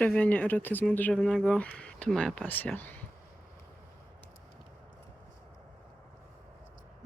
Uprawianie erotyzmu drzewnego to moja pasja.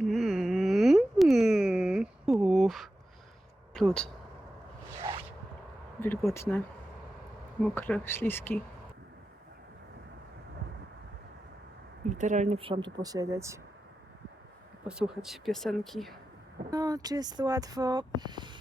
Mm. Uff. Lód. Wilgotny. Mokry, śliski. Literalnie przyszłam tu posiedzieć. Posłuchać piosenki. No, czy jest łatwo?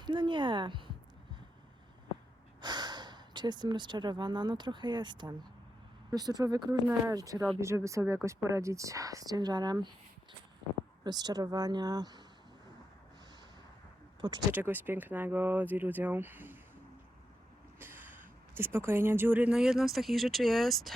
No nie. Czy jestem rozczarowana? No trochę jestem. Po prostu człowiek różne rzeczy robi, żeby sobie jakoś poradzić z ciężarem rozczarowania, poczucia czegoś pięknego, z iluzją, zaspokojenia dziury. No jedną z takich rzeczy jest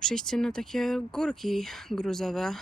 przyjście na takie górki gruzowe,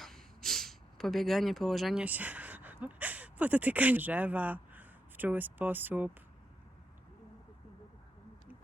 pobieganie, położenie się, podotykanie drzewa w czuły sposób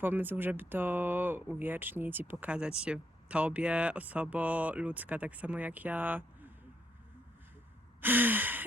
pomysł, żeby to uwiecznić i pokazać się tobie, osobo ludzka, tak samo jak ja.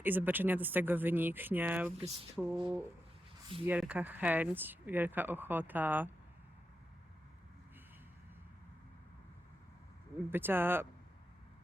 I zobaczenia, co z tego wyniknie. Po prostu wielka chęć, wielka ochota bycia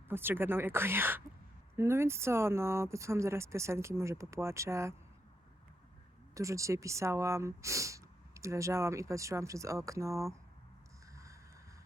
postrzeganą jako ja. No więc co, no, posłucham zaraz piosenki, może popłaczę. Dużo dzisiaj pisałam leżałam i patrzyłam przez okno.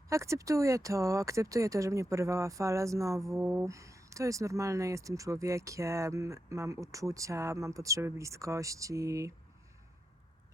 Akceptuję to, akceptuję to, że mnie porywała fala znowu. To jest normalne, jestem człowiekiem, mam uczucia, mam potrzeby bliskości.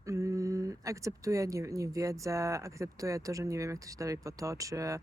Mm, akceptuję nie, niewiedzę, akceptuję to, że nie wiem, jak to się dalej potoczy.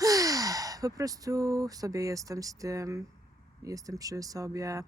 Po prostu sobie jestem z tym, jestem przy sobie.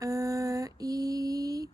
Yy, I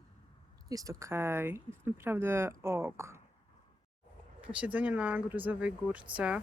jest okej. Jest naprawdę ok. Posiedzenie na gruzowej górce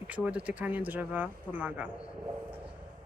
i czułe dotykanie drzewa pomaga.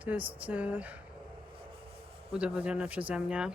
To jest yy, udowodnione przeze mnie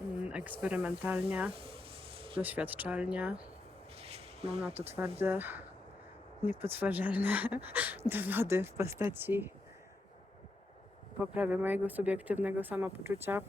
mm, eksperymentalnie, doświadczalnie. Mam na to twarde, niepodważalne dowody w postaci poprawie mojego subiektywnego samopoczucia.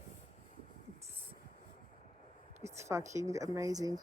It's, fucking amazing.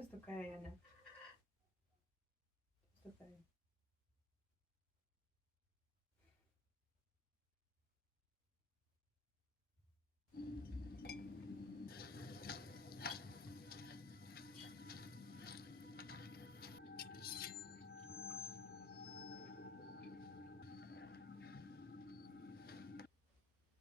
Jest okej, okay, nie? To jest okej.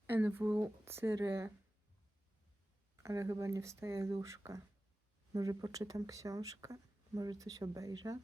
NW Cyry. Ale chyba nie wstaje z łóżka. Może poczytam książkę? Może coś obejrzę?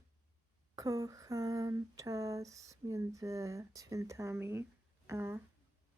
Kocham czas między świętami a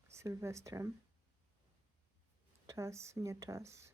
Sylwestrem. Czas, nie czas.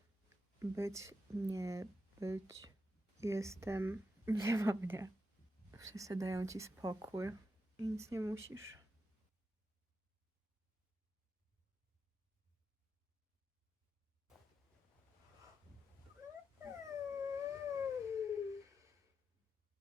Być, nie być. Jestem, nie ma mnie. Wszyscy dają ci spokój i nic nie musisz.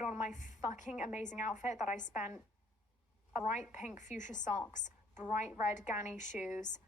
Put on my fucking amazing outfit that I spent bright pink fuchsia socks, bright red Ganni shoes.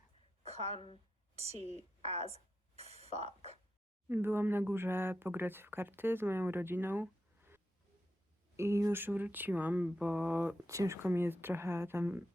Cunty as fuck. Byłam na górze pograć w karty z moją rodziną i już wróciłam, bo ciężko mi jest trochę tam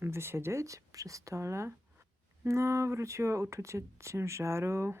wysiedzieć przy stole. No, wróciło uczucie ciężaru.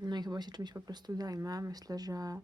No i chyba się czymś po prostu zajmę. Myślę, że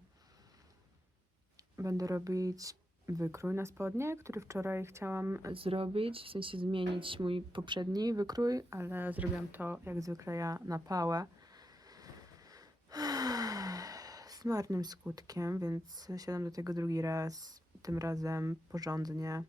będę robić wykrój na spodnie, który wczoraj chciałam zrobić, w sensie zmienić mój poprzedni wykrój, ale zrobiłam to jak zwykle ja na pałę. Z marnym skutkiem, więc siadam do tego drugi raz, tym razem porządnie.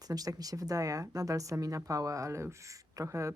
To znaczy, tak mi się wydaje, nadal sami na pałę, ale już trochę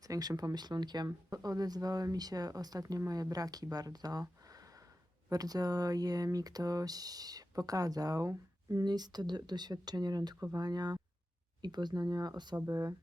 z większym pomyślunkiem. Odezwały mi się ostatnio moje braki bardzo. Bardzo je mi ktoś pokazał. Jest to do, doświadczenie randkowania i poznania osoby,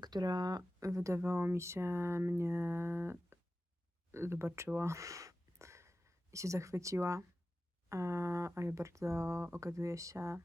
która wydawało mi się mnie zobaczyła i się zachwyciła, a, a ja bardzo okazuje się,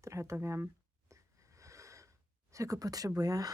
trochę to wiem, tego potrzebuję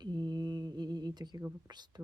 i, i, i takiego po prostu,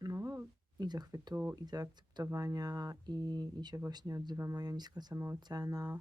no, i zachwytu, i zaakceptowania, i, i się właśnie odzywa moja niska samoocena.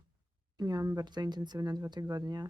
Miałam bardzo intensywne dwa tygodnie.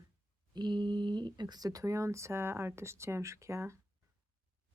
I ekscytujące, ale też ciężkie.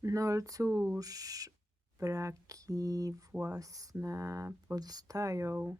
No ale cóż, braki własne pozostają.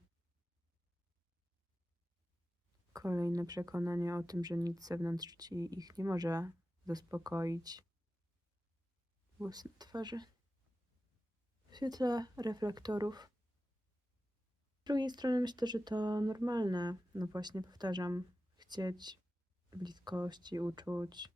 Kolejne przekonanie o tym, że nic zewnątrz ci ich nie może zaspokoić. Włos na twarzy. Świetle reflektorów. Z drugiej strony myślę, że to normalne. No właśnie, powtarzam, chcieć bliskości, uczuć,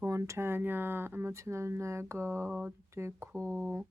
połączenia emocjonalnego, dotyku.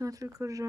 No tylko, że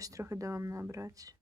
się trochę dałam nabrać.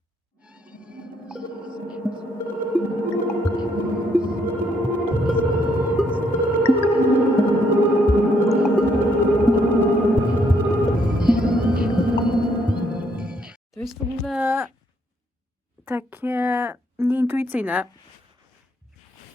Takie nieintuicyjne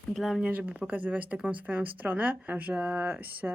dla mnie, żeby pokazywać taką swoją stronę, że się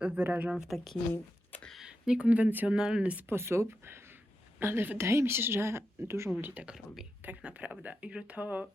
wyrażam w taki niekonwencjonalny sposób, ale wydaje mi się, że dużo ludzi tak robi, tak naprawdę, i że to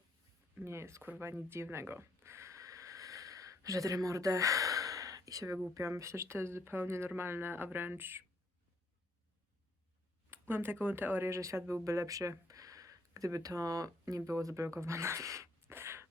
nie jest kurwa nic dziwnego. Że drę mordę i się wygłupiam. Myślę, że to jest zupełnie normalne, a wręcz mam taką teorię, że świat byłby lepszy, gdyby to nie było zablokowane.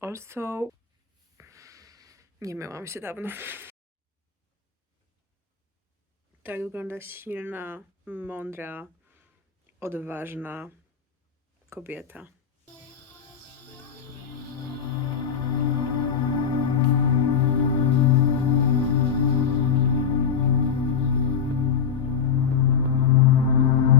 Also, nie myłam się dawno. Tak wygląda silna, mądra, odważna kobieta.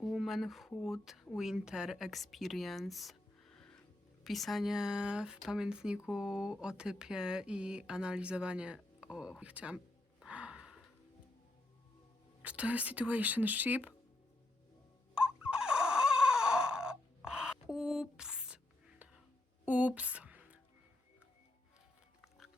Womanhood Winter Experience. Pisanie w pamiętniku o typie i analizowanie. O, chciałam. Czy to jest situationship? Ups. Ups.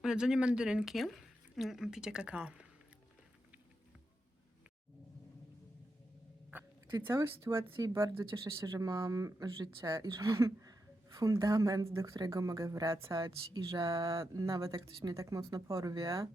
Jedzenie mandarynki. Mm, Picie kakao. Tej całej sytuacji bardzo cieszę się, że mam życie i że mam fundament, do którego mogę wracać i że nawet jak ktoś mnie tak mocno porwie,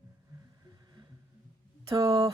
to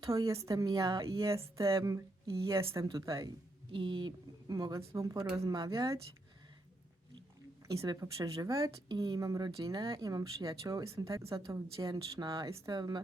to jestem ja, jestem, jestem tutaj i mogę z tobą porozmawiać i sobie poprzeżywać i mam rodzinę i mam przyjaciół. Jestem tak za to wdzięczna. Jestem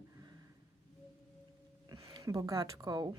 bogaczką.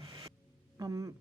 Mam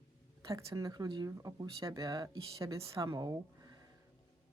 tak cennych ludzi wokół siebie i siebie samą.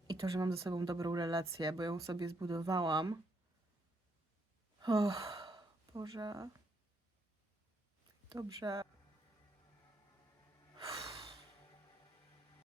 I to, że mam ze sobą dobrą relację, bo ją sobie zbudowałam. Och, Boże. Dobrze.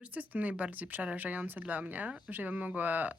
Wiesz, co jest najbardziej przerażające dla mnie? Że ja mogła.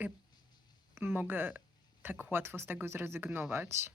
Ja mogę tak łatwo z tego zrezygnować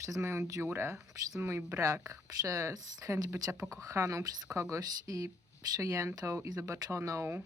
przez moją dziurę, przez mój brak, przez chęć bycia pokochaną przez kogoś i przyjętą i zobaczoną,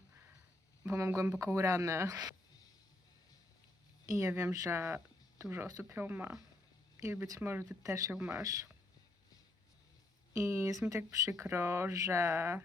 bo mam głęboką ranę. I ja wiem, że dużo osób ją ma. I być może ty też ją masz. I jest mi tak przykro, że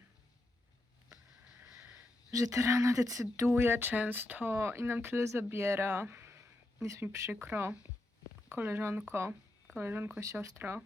że ta rana decyduje często i nam tyle zabiera. Jest mi przykro. Koleżanko, koleżanko, siostro.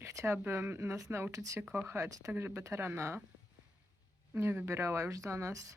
Chciałabym nas nauczyć się kochać, tak żeby ta rana nie wybierała już za nas.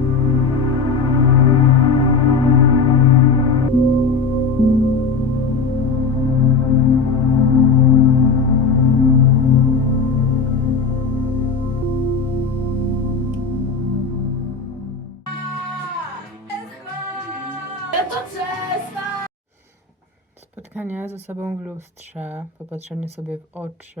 Popatrzenie sobie w oczy,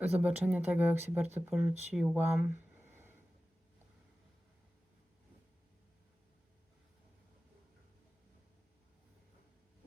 zobaczenie tego, jak się bardzo porzuciłam.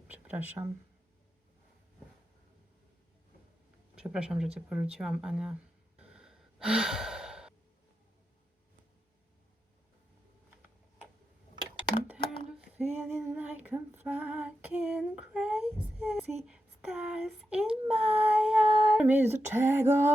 Przepraszam. Przepraszam, że cię porzuciłam, Ania.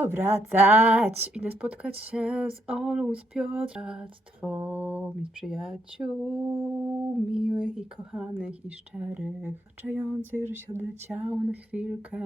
Czego wracać. Idę spotkać się z Olą z Piotractwo. Mieć przyjaciół miłych i kochanych i szczerych. Oczających, że się odleciało na chwilkę.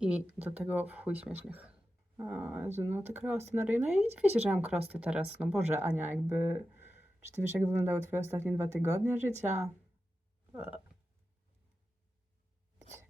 I do tego w chuj śmiesznych. O Jezu, no te krosty na ryju. No i się, że mam krosty teraz. No Boże, Ania, jakby... Czy ty wiesz, jak wyglądały twoje ostatnie dwa tygodnie życia?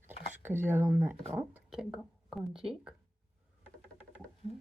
Troszkę zielonego, takiego, kącik. Mhm. Mm.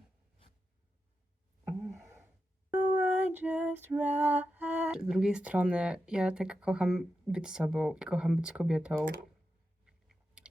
Oh, I just ride. Z drugiej strony, ja tak kocham być sobą i kocham być kobietą.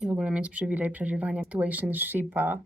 I w ogóle mieć przywilej przeżywania situationshipa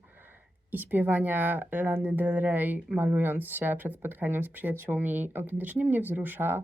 i śpiewania Lany Del Rey, malując się przed spotkaniem z przyjaciółmi, autentycznie mnie wzrusza,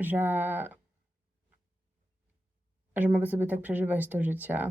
że, że mogę sobie tak przeżywać to życie.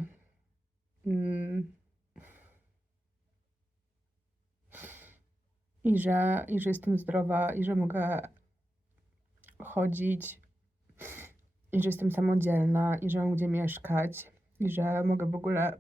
Mm. I że, I że jestem zdrowa, i że mogę chodzić, i że jestem samodzielna, i że mam gdzie mieszkać, i że mogę w ogóle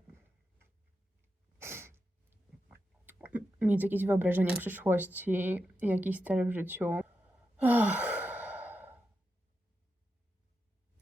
mieć jakieś wyobrażenie przyszłości jakiś cel w życiu. Uff.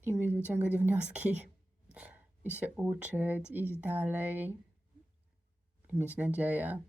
I mieć wyciągać wnioski. I się uczyć, iść dalej. I mieć nadzieję.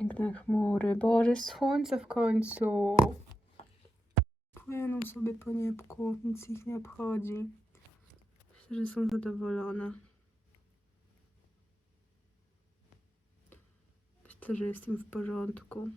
Piękne chmury. Boże, słońce w końcu. Płyną sobie po niebku, nic ich nie obchodzi. Myślę, że są zadowolone. Myślę, że jest im w porządku.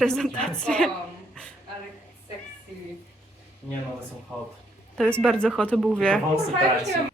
Prezentację. ale sexy. Nie no, one są hot. To jest bardzo hot obuwie. Wąsy.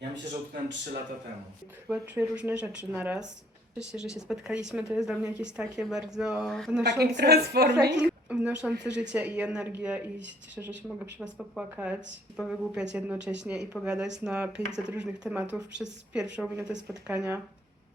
Ja myślę, że utknąłem 3 lata temu. Chyba czuję różne rzeczy na raz. Cieszę się, że się spotkaliśmy, to jest dla mnie jakieś takie bardzo Takim transforming. Takim wnoszące życie i energię i się cieszę, że się mogę przy Was popłakać, powygłupiać jednocześnie i pogadać na 500 różnych tematów przez pierwszą minutę spotkania.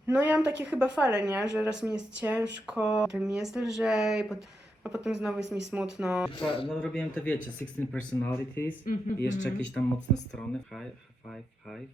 No ja mam takie chyba fale, nie? Że raz mi jest ciężko, potem mi jest lżej, pot- a potem znowu jest mi smutno. To, no robiłem te wiecie, 16 personalities Mhm. i jeszcze jakieś tam mocne strony. High, five, five,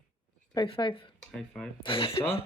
High five. high five. To jest to?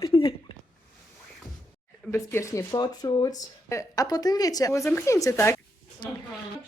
Bezpiecznie poczuć. E, A potem wiecie, było zamknięcie, tak? Czy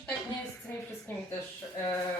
tak nie jest z tymi wszystkimi też. E,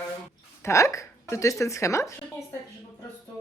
Tak? To to jest ten schemat? to nie jest tak, że po prostu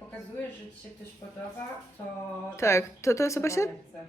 pokazujesz, że ci się ktoś podoba, to. Tak, to ta osoba się...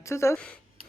Co to?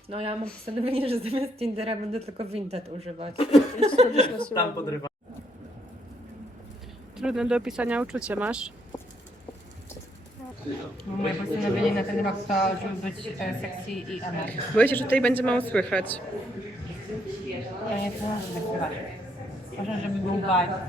No ja mam postanowienie, że zamiast Tindera będę tylko Vinted używać. Tam podrywa. Trudne do opisania uczucie masz. Moje postanowienie na ten rok to, żeby być e, sexy i amer. Boję się, że tutaj będzie mało słychać. Ja nie chcę, żeby śpiewać. Ważne, żeby był vibe.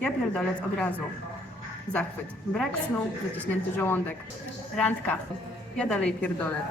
Ja pierdolec od razu. Zachwyt. Brak snu, zaciśnięty żołądek. Randka. Ja dalej pierdolę.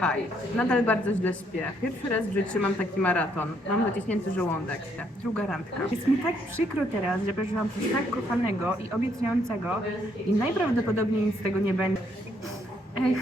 Haj. Nadal bardzo źle śpię. Pierwszy raz w życiu mam taki maraton. Mam zaciśnięty żołądek. Druga randka. Jest mi tak przykro teraz, że przeżyłam coś tak kochanego i obiecującego i najprawdopodobniej nic z tego nie będzie. Ech.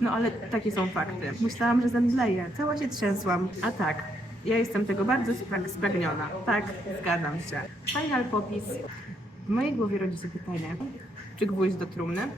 No ale takie są fakty. Myślałam, że zemdleję. Cała się trzęsłam. A tak. Ja jestem tego bardzo spra- spragniona. Tak, zgadzam się. Final popis. W mojej głowie rodzi się pytanie, czy gwóźdź do trumny?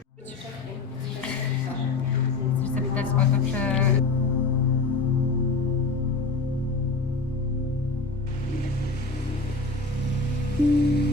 Chcesz zapytać o to,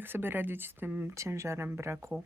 Jak sobie radzić z tym ciężarem braku?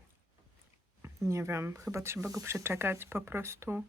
Nie wiem, chyba trzeba go przeczekać po prostu.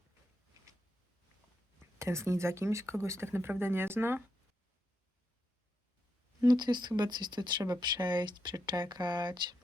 Tęsknić za kimś, kogoś tak naprawdę nie zna. No to jest chyba coś, co trzeba przejść, przeczekać.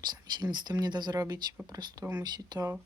Czasami się nic z tym nie da zrobić, po prostu musi to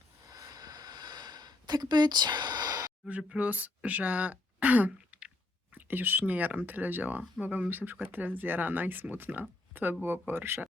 tak być. Duży plus, że już nie jaram tyle zioła. Mogłabym być na przykład tyle zjarana i smutna. To by było gorsze.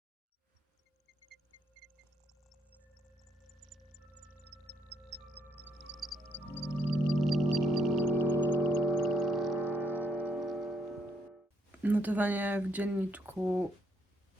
Notowanie w dzienniczku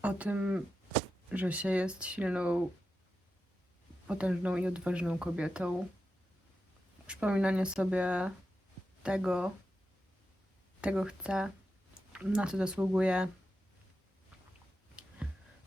o tym, że się jest silną, potężną i odważną kobietą. Przypominanie sobie tego, tego chcę, na co zasługuję,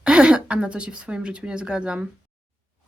a na co się w swoim życiu nie zgadzam.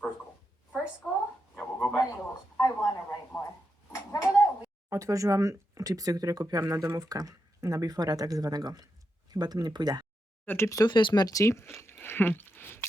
First goal. First goal? Yeah, we'll go back to Anyway. I want to write more. Remember that week? Otworzyłam chipsy, które kupiłam na domówkę, na bifora tak zwanego. Chyba tym nie pójdę. Do chipsów jest merci. Hm.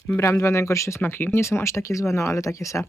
Wybrałam dwa najgorsze smaki. Nie są aż takie złe, no ale takie se.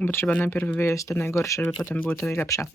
Bo trzeba najpierw wyjeść te najgorsze, żeby potem były te najlepsze.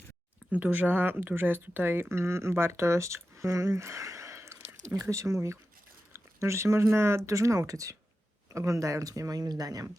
Duża, duża jest tutaj mm, wartość. Mm, jak to się mówi? Że się można dużo nauczyć, oglądając mnie, moim zdaniem.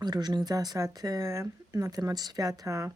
Różnych zasad y, na temat świata,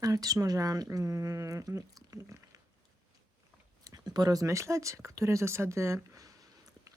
ale też może mm, porozmyślać, które zasady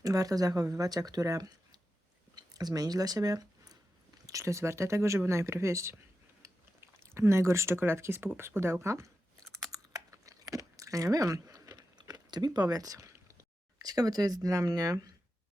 warto zachowywać, a które zmienić dla siebie. Czy to jest warte tego, żeby najpierw jeść najgorsze czekoladki z, pu- z pudełka? A ja wiem. Ty mi powiedz. Ciekawe to jest dla mnie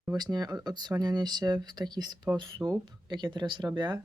właśnie odsłanianie się w taki sposób, jak ja teraz robię.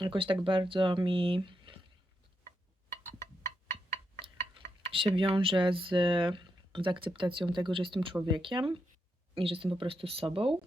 Jakoś tak bardzo mi się wiąże z, z akceptacją tego, że jestem człowiekiem i że jestem po prostu sobą.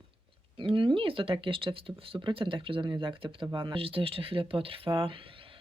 Nie jest to tak jeszcze w 100%, w 100% przeze mnie zaakceptowane, że to jeszcze chwilę potrwa,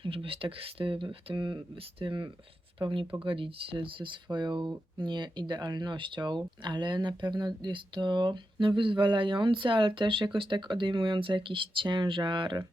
żeby się tak z tym, w tym, z tym w pełni pogodzić ze, ze swoją nieidealnością, ale na pewno jest to no, wyzwalające, ale też jakoś tak odejmujące jakiś ciężar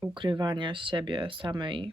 ukrywania siebie samej,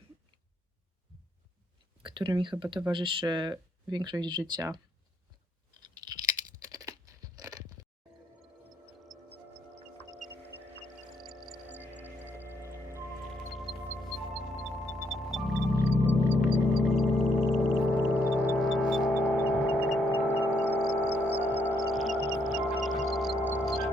który mi chyba towarzyszy większość życia.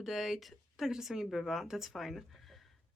Update. Tak czasami bywa, that's fine.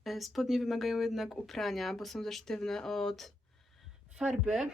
E, Spodnie wymagają jednak uprania, bo są za sztywne od farby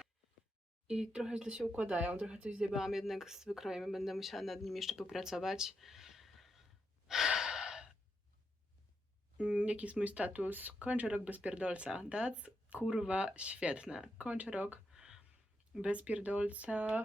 i trochę źle się układają. Trochę coś zjebałam jednak z wykrojem, będę musiała nad nim jeszcze popracować. Jaki jest mój status? Kończę rok bez pierdolca. That's kurwa świetne. Kończę rok bez pierdolca.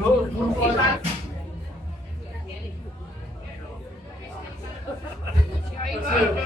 Thank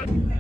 you.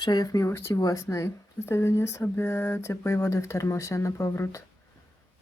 Przejaw miłości własnej. Zostawienie sobie ciepłej wody w termosie na powrót.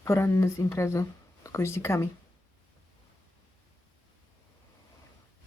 Poranny z imprezy z goździkami.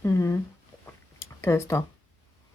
Mhm. To jest to.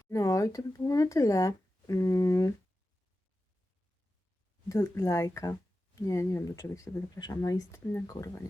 No i to by było na tyle. Mm. Do lajka. Nie, nie wiem do czego się zapraszam. No i no kurwa nie.